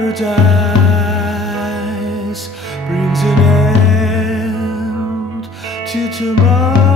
paradise brings an end to tomorrow.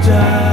die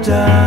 paradise.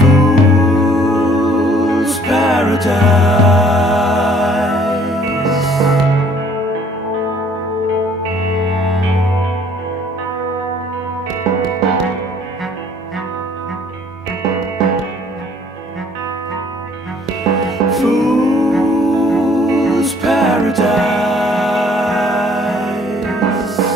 Fool's paradise.